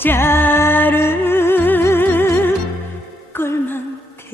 자른 꼴망태.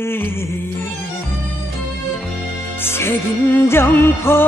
세금정 버려두고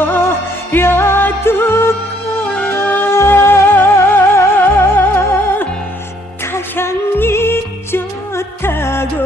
타향이 좋다고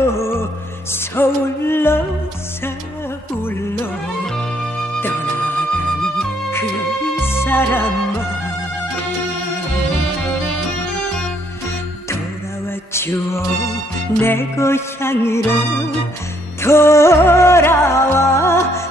서울로 서울로 떠나간 그 사람아 주어 내 고향으로 돌아와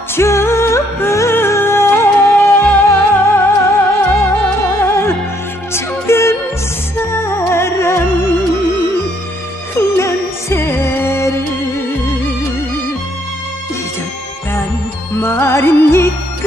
주어. 죽은 사람 난새를 잊었단 말입니까?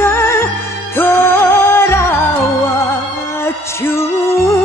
돌아와 주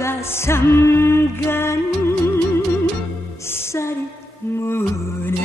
가 삼간 쌀이 문에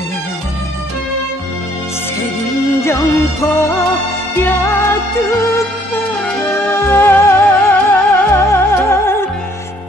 색인정 버려두고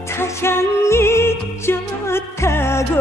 타향이 좋다고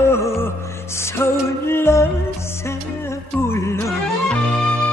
서울로 서울로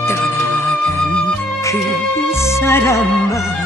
떠나간 그 사람아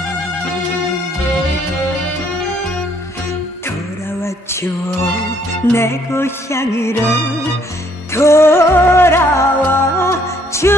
내 고향으로 돌아와 주어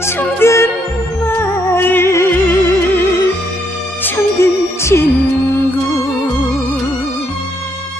정든 마을 정든 친구.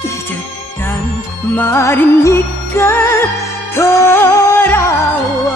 잊었단 말입니까? 돌아와 주